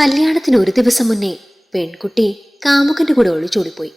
കല്യാണത്തിന് ഒരു ദിവസം മുന്നേ പെൺകുട്ടി കാമുകന്റെ കൂടെ ഒളിച്ചോടിപ്പോയി.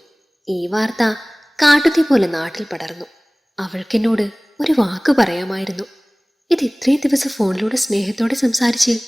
ഈ വാർത്ത കാട്ടുതീ പോലെ നാട്ടിൽ പടർന്നു. അവൾക്കെന്നോട് ഒരു വാക്ക് പറയാമായിരുന്നു. ഇത് ഇത്രയും ദിവസം ഫോണിലൂടെ സ്നേഹത്തോടെ സംസാരിച്ച്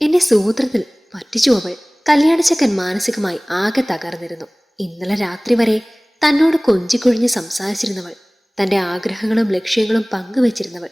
എന്നെ സൂത്രത്തിൽ പറ്റിച്ചു അവൾ. കല്യാണച്ചക്കൻ മാനസികമായി ആകെ തകർന്നിരുന്നു. ഇന്നലെ രാത്രി വരെ തന്നോട് കൊഞ്ചിക്കൊഴിഞ്ഞ് സംസാരിച്ചിരുന്നവൾ. തന്റെ ആഗ്രഹങ്ങളും ലക്ഷ്യങ്ങളും പങ്കുവച്ചിരുന്നവൾ.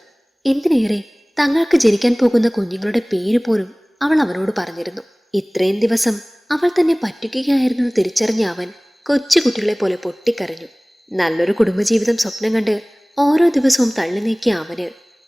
എന്തിനേറെ തങ്ങൾക്ക് ജനിക്കാൻ പോകുന്ന കുഞ്ഞുങ്ങളുടെ പേര് പോലും അവൾ അവനോട് പറഞ്ഞിരുന്നു. ഇത്രയും ദിവസം അവൾ തന്നെ പറ്റിക്കുകയായിരുന്നു തിരിച്ചറിഞ്ഞ അവൻ കൊച്ചുകുട്ടികളെ പോലെ പൊട്ടിക്കരഞ്ഞു. നല്ലൊരു കുടുംബജീവിതം സ്വപ്നം കണ്ട് ഓരോ ദിവസവും തള്ളി നീക്കിയ അവന്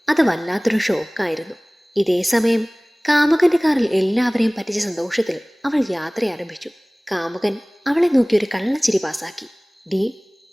അത് വല്ലാത്തൊരു ഷോക്കായിരുന്നു. ഇതേ സമയം കാമുകന്റെ കാറിൽ എല്ലാവരെയും പറ്റിച്ച സന്തോഷത്തിൽ അവൾ യാത്ര ആരംഭിച്ചു. കാമുകൻ അവളെ നോക്കി ഒരു കള്ളച്ചിരി പാസാക്കി ഡി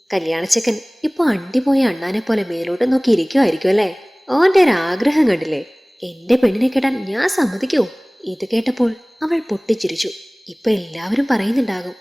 കല്യാണച്ചക്കൻ ഇപ്പോൾ അണ്ടിപോയ അണ്ണാനെ പോലെ മേലോട്ട് നോക്കി ഇരിക്കുമായിരിക്കും അല്ലേ? ഓന്റെ ഒരു ആഗ്രഹം കണ്ടില്ലേ? എന്റെ പെണ്ണിനെ കേട്ടാൻ ഞാൻ സമ്മതിക്കോ? ഇത് കേട്ടപ്പോൾ അവൾ പൊട്ടിച്ചിരിച്ചു. ഇപ്പൊ എല്ലാവരും പറയുന്നുണ്ടാകും.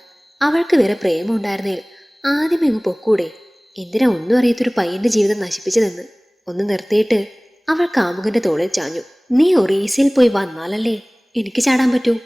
അവൾക്ക് വേറെ പ്രേമം ഉണ്ടായിരുന്നേൽ ആദ്യമേ അങ്ങ് പൊക്കൂടെ. എന്തിനാ ഒന്നും അറിയാത്തൊരു പയ്യന്റെ ജീവിതം നശിപ്പിച്ചതെന്ന്? ഒന്ന് നിർത്തിയിട്ട് അവൾ കാമുകന്റെ തോളിൽ ചാഞ്ഞു. നീ ഒറീസയിൽ പോയി വന്നാലല്ലേ എനിക്ക് ചാടാൻ പറ്റൂ?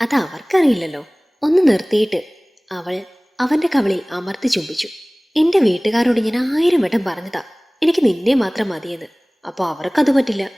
അത് അവർക്കറിയില്ലല്ലോ. ഒന്ന് നിർത്തിയിട്ട് അവൾ അവന്റെ കവിളിൽ അമർത്തി ചുംബിച്ചു. എന്റെ വീട്ടുകാരോട് ഞാൻ ആയിരം വട്ടം പറഞ്ഞതാ. എനിക്ക് നിന്നെ മാത്രം മതിയെന്ന്. അപ്പോൾ അവർക്കത് പറ്റില്ല.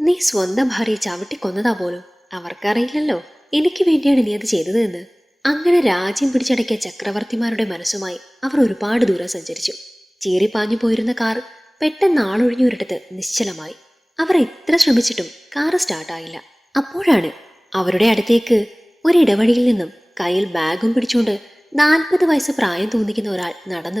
നീ സ്വന്തം ഭാര്യയെ ചവിട്ടിക്കൊന്നതാ പോലും. അവർക്കറിയില്ലല്ലോ. എനിക്ക് വേണ്ടിയാണ് നീ അത് ചെയ്തത് എന്ന് അങ്ങനെ രാജ്യം പിടിച്ചടക്കിയ ചക്രവർത്തിമാരുടെ മനസ്സുമായി അവർ ഒരുപാട് ദൂരം സഞ്ചരിച്ചു. ചീറിപ്പാഞ്ഞു പോയിരുന്ന കാർ പെട്ടെന്ന് ആളൊഴിഞ്ഞൊരിടത്ത് നിശ്ചലമായി. അവർ എത്ര ശ്രമിച്ചിട്ടും കാർ സ്റ്റാർട്ടായില്ല. അപ്പോഴാണ് അവരുടെ അടുത്തേക്ക് ഒരിടവഴിയിൽ നിന്നും കയ്യിൽ ബാഗും പിടിച്ചുകൊണ്ട് നാൽപ്പത് വയസ്സ് പ്രായം തോന്നിക്കുന്ന ഒരാൾ നടന്നു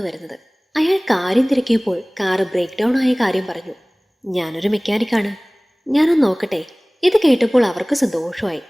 വരുന്നത്. അയാൾ കാര്യം തിരക്കിയപ്പോൾ കാറ് ബ്രേക്ക് ഡൗൺ ആയ കാര്യം പറഞ്ഞു. ഞാനൊരു മെക്കാനിക്കാണ്. ഞാനൊന്ന് നോക്കട്ടെ. ഇത് കേട്ടപ്പോൾ അവർക്ക് സന്തോഷമായി.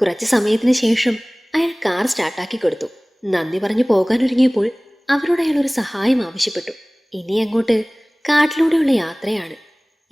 കുറച്ച് സമയത്തിന് ശേഷം അയാൾ കാർ സ്റ്റാർട്ടാക്കി കൊടുത്തു. നന്ദി പറഞ്ഞു പോകാനൊരുങ്ങിയപ്പോൾ അവരോട് അയാൾ ഒരു സഹായം ആവശ്യപ്പെട്ടു. ഇനി അങ്ങോട്ട് കാട്ടിലൂടെയുള്ള യാത്രയാണ്.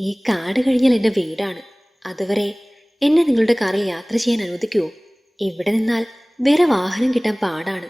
ഈ കാട് കഴിഞ്ഞാൽ എന്റെ വീടാണ്. അതുവരെ എന്നെ നിങ്ങളുടെ കാറിൽ യാത്ര ചെയ്യാൻ അനുവദിക്കുമോ ഇവിടെ നിന്നാൽ വേറെ വാഹനം കിട്ടാൻ പാടാണ്.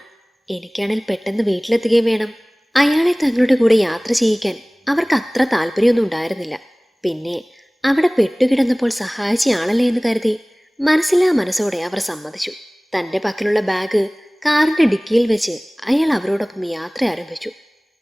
എനിക്കാണെങ്കിൽ പെട്ടെന്ന് വീട്ടിലെത്തുകയും വേണം. അയാളെ തങ്ങളുടെ കൂടെ യാത്ര ചെയ്യിക്കാൻ അവർക്ക് അത്ര താല്പര്യമൊന്നും ഉണ്ടായിരുന്നില്ല. പിന്നെ അവിടെ പെട്ടുകിടന്നപ്പോൾ സഹായിച്ച ആളല്ലേ എന്ന് കരുതി മനസ്സിലാ മനസ്സോടെ അവർ സമ്മതിച്ചു. തന്റെ പക്കലുള്ള ബാഗ് കാറിന്റെ ഡിക്കിയിൽ വെച്ച് അയാൾ അവരോടൊപ്പം യാത്ര ആരംഭിച്ചു.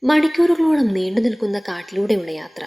മണിക്കൂറുകളോളം നീണ്ടു നിൽക്കുന്ന കാട്ടിലൂടെയുള്ള യാത്ര.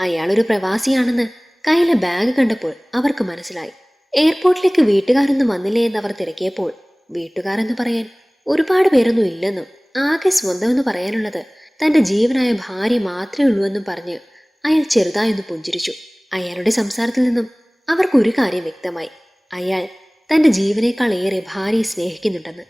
അയാളൊരു പ്രവാസിയാണെന്ന് കയ്യിലെ ബാഗ് കണ്ടപ്പോൾ അവർക്ക് മനസ്സിലായി. എയർപോർട്ടിലേക്ക് വീട്ടുകാരൊന്നും വന്നില്ലേ എന്ന് അവർ തിരക്കിയപ്പോൾ വീട്ടുകാരെന്ന് പറയാൻ ഒരുപാട് പേരൊന്നും ഇല്ലെന്നും ആകെ സ്വന്തമെന്ന് പറയാനുള്ളത് തന്റെ ജീവനായ ഭാര്യ മാത്രമേ ഉള്ളൂ എന്നും പറഞ്ഞ് അയാൾ ചെറുതായൊന്ന് പുഞ്ചിരിച്ചു. അയാളുടെ സംസാരത്തിൽ നിന്നും അവർക്കൊരു കാര്യം വ്യക്തമായി. അയാൾ തന്റെ ജീവനേക്കാൾ ഏറെ ഭാര്യയെ സ്നേഹിക്കുന്നുണ്ടെന്ന്.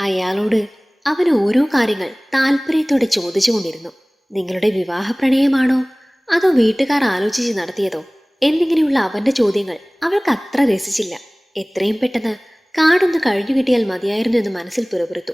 അയാളോട് അവൻ ഓരോ കാര്യങ്ങൾ താല്പര്യത്തോടെ ചോദിച്ചുകൊണ്ടിരുന്നു നിങ്ങളുടെ വിവാഹ പ്രണയമാണോ? അതോ വീട്ടുകാർ ആലോചിച്ച് നടത്തിയതോ? എന്നിങ്ങനെയുള്ള അവന്റെ ചോദ്യങ്ങൾ അവൾക്ക് അത്ര രസിച്ചില്ല. എത്രയും പെട്ടെന്ന് കാടൊന്ന് കഴിഞ്ഞു കിട്ടിയാൽ മതിയായിരുന്നു എന്ന് മനസ്സിൽ പിറുപിറുത്തു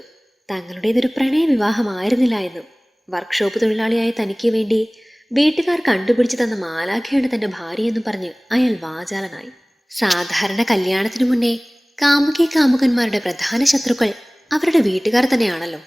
തങ്ങളുടേതൊരു പ്രണയ വിവാഹമായിരുന്നില്ല എന്നും വർക്ക്ഷോപ്പ് തൊഴിലാളിയായ തനിക്ക് വേണ്ടി വീട്ടുകാർ കണ്ടുപിടിച്ചു തന്ന മാലാഖയാണ് തന്റെ ഭാര്യയെന്ന് പറഞ്ഞ് അയാൾ വാചാലനായി. സാധാരണ കല്യാണത്തിനു മുന്നേ കാമുകി കാമുകന്മാരുടെ പ്രധാന ശത്രുക്കൾ അവരുടെ വീട്ടുകാർ തന്നെയാണല്ലോ.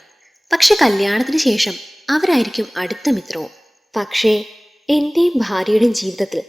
പക്ഷെ കല്യാണത്തിന് ശേഷം അവരായിരിക്കും അടുത്ത മിത്രവും. പക്ഷേ എന്റെയും ഭാര്യയുടെയും ജീവിതത്തിൽ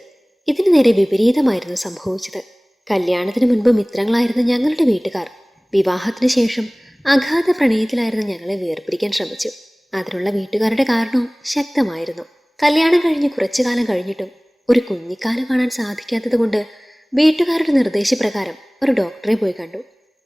ഇതിനു നേരെ വിപരീതമായിരുന്നു സംഭവിച്ചത്. കല്യാണത്തിന് മുൻപ് മിത്രങ്ങളായിരുന്ന ഞങ്ങളുടെ വീട്ടുകാർ വിവാഹത്തിന് ശേഷം അഗാധ പ്രണയത്തിലായിരുന്ന ഞങ്ങളെ വേർപിരിക്കാൻ ശ്രമിച്ചു. അതിനുള്ള വീട്ടുകാരുടെ കാരണവും ശക്തമായിരുന്നു. കല്യാണം കഴിഞ്ഞ് കുറച്ചു കാലം കഴിഞ്ഞിട്ടും ഒരു കുഞ്ഞിക്കാലം കാണാൻ സാധിക്കാത്തത് കൊണ്ട് വീട്ടുകാരുടെ നിർദ്ദേശപ്രകാരം ഒരു ഡോക്ടറെ പോയി കണ്ടു.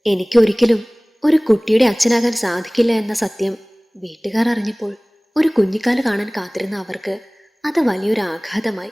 എനിക്കൊരിക്കലും ഒരു കുട്ടിയുടെ അച്ഛനാകാൻ സാധിക്കില്ല എന്ന സത്യം വീട്ടുകാർ അറിഞ്ഞപ്പോൾ ഒരു കുഞ്ഞിക്കാൽ കാണാൻ കാത്തിരുന്ന അവർക്ക് അത് വലിയൊരു ആഘാതമായി.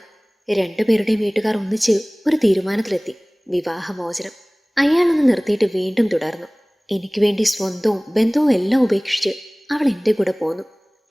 രണ്ടുപേരുടെയും വീട്ടുകാർ ഒന്നിച്ച് ഒരു തീരുമാനത്തിലെത്തി. വിവാഹമോചനം. അയാളൊന്ന് നിർത്തിയിട്ട് വീണ്ടും തുടർന്നു. എനിക്ക് വേണ്ടി സ്വന്തവും ബന്ധവും എല്ലാം ഉപേക്ഷിച്ച് അവൾ എന്റെ കൂടെ പോന്നു.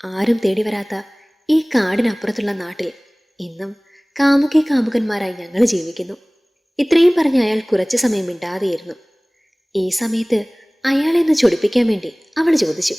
ആരും തേടി വരാത്ത ഈ കാടിനപ്പുറത്തുള്ള നാട്ടിൽ ഇന്നും കാമുകി കാമുകന്മാരായി ഞങ്ങൾ ജീവിക്കുന്നു. ഇത്രയും പറഞ്ഞ് അയാൾ കുറച്ചു സമയം മിണ്ടാതെയിരുന്നു. ഈ സമയത്ത് അയാളെ ഒന്ന് ചൊടിപ്പിക്കാൻ വേണ്ടി അവൾ ചോദിച്ചു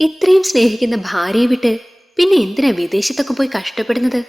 ഇത്രയും സ്നേഹിക്കുന്ന ഭാര്യയെ വിട്ട് പിന്നെ എന്തിനാ വിദേശത്തൊക്കെ പോയി കഷ്ടപ്പെടുന്നത്?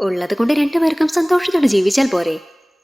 ഉള്ളത് കൊണ്ട് രണ്ടുപേർക്കും സന്തോഷത്തോടെ ജീവിച്ചാൽ പോരെ.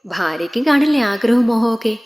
ഭാര്യയ്ക്കും കാണില്ലേ ആഗ്രഹവും മോഹമൊക്കെ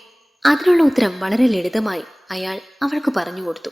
അതിനുള്ള ഉത്തരം വളരെ ലളിതമായി അയാൾ അവൾക്ക് പറഞ്ഞു കൊടുത്തു.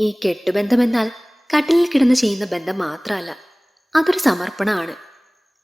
ഈ കെട്ടുബന്ധമെന്നാൽ കട്ടിലിൽ കിടന്ന് ചെയ്യുന്ന ബന്ധം മാത്രമല്ല അതൊരു സമർപ്പണമാണ്.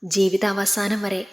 ജീവിതാവസാനം വരെ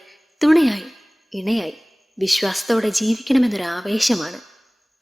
തുണയായി ഇണയായി വിശ്വാസത്തോടെ ജീവിക്കണമെന്നൊരു ആവേശമാണ്.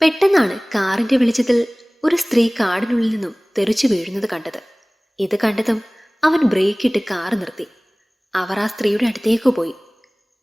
പെട്ടെന്നാണ് കാറിന്റെ വെളിച്ചത്തിൽ ഒരു സ്ത്രീ കാടിനുള്ളിൽ നിന്നും തെറിച്ചു വീഴുന്നത് കണ്ടത്. ഇത് കണ്ടതും അവൻ ബ്രേക്കിട്ട് കാർ നിർത്തി. അവർ ആ സ്ത്രീയുടെ അടുത്തേക്ക് പോയി.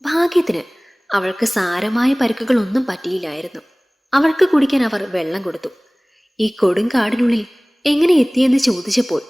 ഭാഗ്യത്തിന് അവൾക്ക് സാരമായ പരിക്കുകളൊന്നും പറ്റിയില്ലായിരുന്നു. അവൾക്ക് കുടിക്കാൻ അവർ വെള്ളം കൊടുത്തു. ഈ കൊടുങ്കാടിനുള്ളിൽ എങ്ങനെ എത്തിയെന്ന് ചോദിച്ചപ്പോൾ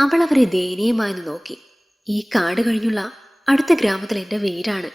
അവൾ അവരെ ദയനീയമായി നോക്കി. ഈ കാട് കഴിഞ്ഞുള്ള അടുത്ത ഗ്രാമത്തിൽ എന്റെ വീടാണ്.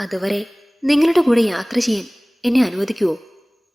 അതുവരെ നിങ്ങളുടെ കൂടെ യാത്ര ചെയ്യാൻ എന്നെ അനുവദിക്കുവോ?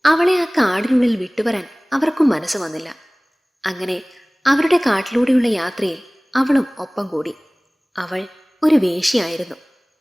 അവളെ ആ കാടിനുള്ളിൽ വിട്ടുവരാൻ അവർക്കും മനസ്സ് വന്നില്ല. അങ്ങനെ അവരുടെ കാട്ടിലൂടെയുള്ള യാത്രയിൽ അവളും ഒപ്പം കൂടി. അവൾ ഒരു വേശ്യയായിരുന്നു.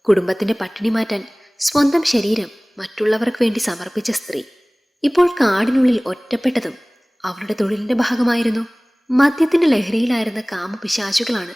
കുടുംബത്തിന്റെ പട്ടിണി മാറ്റാൻ സ്വന്തം ശരീരം മറ്റുള്ളവർക്ക് വേണ്ടി സമർപ്പിച്ച സ്ത്രീ. ഇപ്പോൾ കാടിനുള്ളിൽ ഒറ്റപ്പെട്ടതും അവളുടെ തൊഴിലിന്റെ ഭാഗമായിരുന്നു. മദ്യത്തിന്റെ ലഹരിയിലായിരുന്ന കാമപിശാചുകളാണ്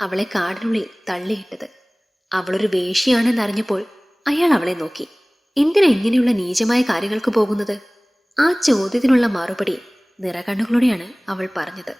അവളെ കാടിനുള്ളിൽ തള്ളിയിട്ടത്. അവളൊരു വേഷിയാണെന്നറിഞ്ഞപ്പോൾ അയാൾ അവളെ നോക്കി. എന്തിനാ ഇങ്ങനെയുള്ള നീചമായ കാര്യങ്ങൾക്ക് പോകുന്നത്? ആ ചോദ്യത്തിനുള്ള മറുപടി നിറകണ്ണുകളോടെയാണ് അവൾ പറഞ്ഞത്.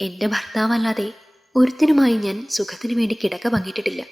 എന്റെ ഭർത്താവല്ലാതെ ഒരുത്തിനുമായി ഞാൻ സുഖത്തിനു വേണ്ടി കിടക്ക പങ്കിട്ടിട്ടില്ല.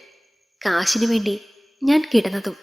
കാശിനു വേണ്ടി ഞാൻ കിടന്നതും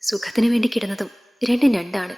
സുഖത്തിനു വേണ്ടി കിടന്നതും രണ്ടും രണ്ടാണ്.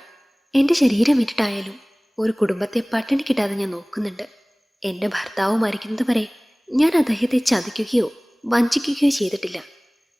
എന്റെ ശരീരം വിട്ടിട്ടായാലും ഒരു കുടുംബത്തെ പട്ടിണി കിട്ടാതെ ഞാൻ നോക്കുന്നുണ്ട്. എന്റെ ഭർത്താവ് മരിക്കുന്നതുവരെ ഞാൻ അദ്ദേഹത്തെ ചതിക്കുകയോ വഞ്ചിക്കുകയോ ചെയ്തിട്ടില്ല.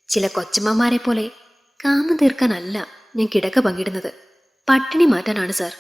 ചില കൊച്ചമ്മമാരെ പോലെ കാമം തീർക്കാനല്ല ഞാൻ കിടക്ക പങ്കിടുന്നത്. പട്ടിണി മാറ്റാനാണ് സാർ.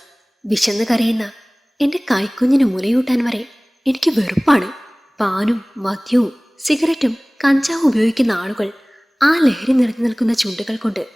വിശന്ന് കരയുന്ന എന്റെ കൈക്കുഞ്ഞിന് മുലയൂട്ടാൻ വരെ എനിക്ക് വെറുപ്പാണ്. പാനും മദ്യവും സിഗരറ്റും കഞ്ചാവും ഉപയോഗിക്കുന്ന ആളുകൾ ആ ലഹരി നിറഞ്ഞു നിൽക്കുന്ന ചുണ്ടുകൾ കൊണ്ട്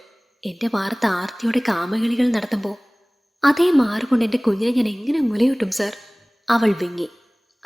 എന്റെ വാർത്ത ആർത്തിയുടെ കാമകളികൾ നടത്തുമ്പോൾ അതേ മാറുകൊണ്ട് എന്റെ കുഞ്ഞിനെ ഞാൻ എങ്ങനെ മുലയൂട്ടും സാർ? അവൾ വിങ്ങി.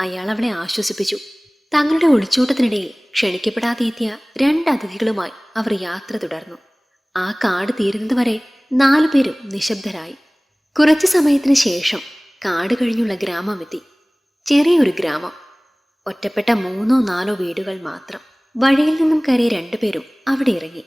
അയാൾ അവളെ ആശ്വസിപ്പിച്ചു. തങ്ങളുടെ ഒളിച്ചോട്ടത്തിനിടയിൽ ക്ഷണിക്കപ്പെടാതെ എത്തിയ രണ്ട് അതിഥികളുമായി അവർ യാത്ര തുടർന്നു. ആ കാട് തീരുന്നതുവരെ നാലു പേരും നിശബ്ദരായി. കുറച്ചു സമയത്തിന് ശേഷം കാട് കഴിഞ്ഞുള്ള ഗ്രാമമെത്തി ചെറിയൊരു ഗ്രാമം. ഒറ്റപ്പെട്ട മൂന്നോ നാലോ വീടുകൾ മാത്രം. വഴിയിൽ നിന്നും കയറിയ രണ്ടുപേരും അവിടെ ഇറങ്ങി.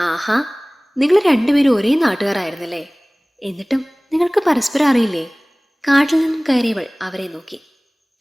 ആഹാ നിങ്ങൾ രണ്ടുപേരും ഒരേ നാട്ടുകാരായിരുന്നല്ലേ? എന്നിട്ടും നിങ്ങൾക്ക് പരസ്പരം അറിയില്ലേ? കാട്ടിൽ നിന്നും കയറിയവൾ അവരെ നോക്കി.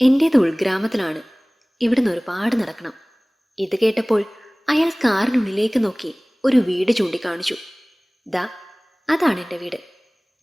എന്റേത് ഉൾഗ്രാമത്തിലാണ്. ഇവിടുന്ന് ഒരുപാട് നടക്കണം. ഇത് കേട്ടപ്പോൾ അയാൾ കാറിനുള്ളിലേക്ക് നോക്കി ഒരു വീട് ചൂണ്ടിക്കാണിച്ചു. ദാ അതാണ് എന്റെ വീട്.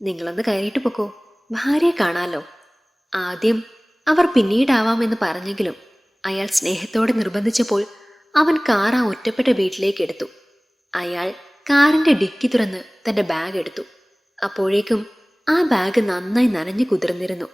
നിങ്ങളൊന്ന് കയറിയിട്ട് പൊക്കോ. ഭാര്യയെ കാണാലോ. ആദ്യം അവർ പിന്നീടാവാമെന്ന് പറഞ്ഞെങ്കിലും അയാൾ സ്നേഹത്തോടെ നിർബന്ധിച്ചപ്പോൾ അവൻ കാർ ആ ഒറ്റപ്പെട്ട വീട്ടിലേക്ക് എടുത്തു. അയാൾ കാറിന്റെ ഡിക്കി തുറന്ന് തന്റെ ബാഗ് എടുത്തു. അപ്പോഴേക്കും ആ ബാഗ് നന്നായി നനഞ്ഞു കുതിർന്നിരുന്നു.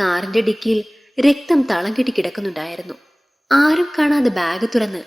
കാറിന്റെ ഡിക്കിയിൽ രക്തം തളം കെട്ടി കിടക്കുന്നുണ്ടായിരുന്നു. ആരും കാണാതെ ബാഗ് തുറന്ന്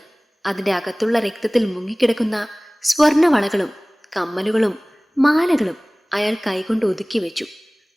അതിന്റെ അകത്തുള്ള രക്തത്തിൽ മുങ്ങിക്കിടക്കുന്ന സ്വർണവളകളും കമ്മലുകളും മാലകളും അയാൾ കൈകൊണ്ട് ഒതുക്കി വെച്ചു.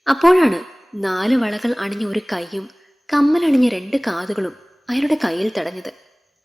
അപ്പോഴാണ് നാല് വളകൾ അണിഞ്ഞ ഒരു കൈയും കമ്മലണിഞ്ഞ രണ്ട് കാതുകളും അയാളുടെ കയ്യിൽ തടഞ്ഞത്.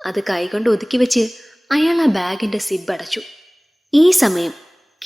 അത് കൈകൊണ്ട് ഒതുക്കി വെച്ച് അയാൾ ആ ബാഗിന്റെ സിബ് അടച്ചു. ഈ സമയം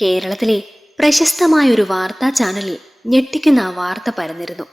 കേരളത്തിലെ പ്രശസ്തമായ ഒരു വാർത്താ ചാനലിൽ ഞെട്ടിക്കുന്ന ആ വാർത്ത പരന്നിരുന്നു.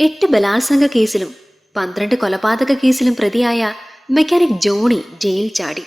എട്ട് ബലാത്സംഗ കേസിലും പന്ത്രണ്ട് കൊലപാതക കേസിലും പ്രതിയായ മെക്കാനിക് ജോണി ജയിൽ ചാടി.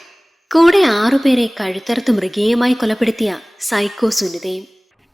കൂടെ ആറുപേരെ കഴുത്തറുത്ത് മൃഗീയമായി കൊലപ്പെടുത്തിയ സൈക്കോ സുനിതയും.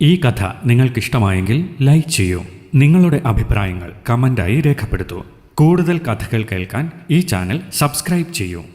ഈ കഥ നിങ്ങൾക്കിഷ്ടമായെങ്കിൽ ലൈക്ക് ചെയ്യൂ. നിങ്ങളുടെ അഭിപ്രായങ്ങൾ കമന്റായി രേഖപ്പെടുത്തൂ. കൂടുതൽ കഥകൾ കേൾക്കാൻ ഈ ചാനൽ സബ്സ്ക്രൈബ് ചെയ്യൂ.